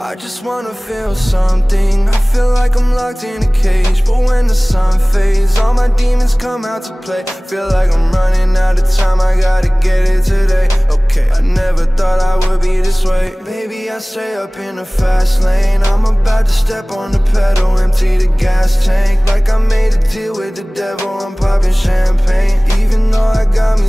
I just wanna feel something. I feel like I'm locked in a cage But when the sun fades All my demons come out to play. Feel like I'm running out of time I gotta get it today. Okay, I never thought I would be this way. Baby, I stay up in the fast lane. I'm about to step on the pedal Empty the gas tank. Like I made a deal with the devil I'm popping champagne. Even though I got me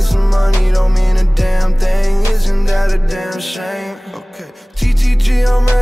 some money Don't mean a damn thing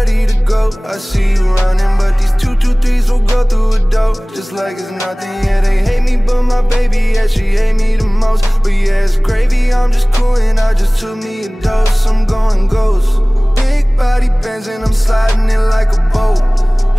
ready to go. I see you running, but these two, two, threes will go through a door. Just like it's nothing, yeah, they hate me But my baby, yeah, she hate me the most. But yeah, it's gravy, I'm just coolin' I just took me a dose, I'm going ghost. Big body Benz and I'm sliding it like a boat.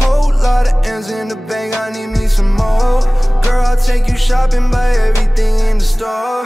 Whole lot of ends in the bank, I need me some more. Girl, I'll take you shopping, buy everything in the store.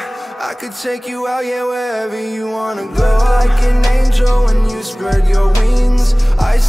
I could take you out, yeah, wherever you wanna go. Like an angel when you spread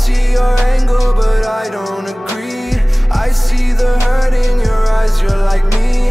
see your angle, but I don't agree. I see the hurt in your eyes, you're like me.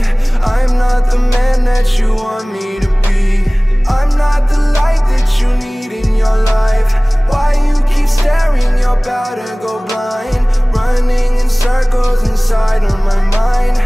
I'm not the man that you want me to be. I'm not the light that you need in your life. Why you keep staring, you're about to go blind. Running in circles inside of my mind.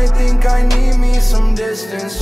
I think I need me some distance,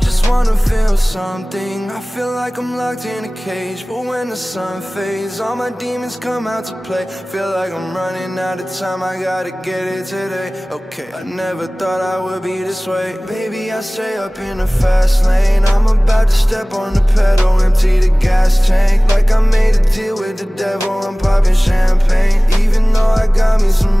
wanna feel something. I feel like I'm locked in a cage But when the sun fades All my demons come out to play. Feel like I'm running out of time I gotta get it today. Okay, I never thought I would be this way. Baby, I stay up in the fast lane. I'm about to step on the pedal Empty the gas tank. Like I made a deal with the devil I'm popping champagne. Even though I got me some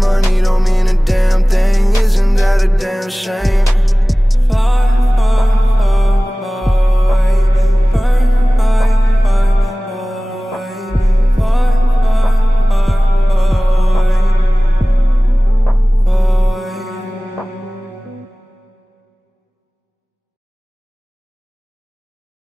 money Don't mean a damn thing. Isn't that a damn shame?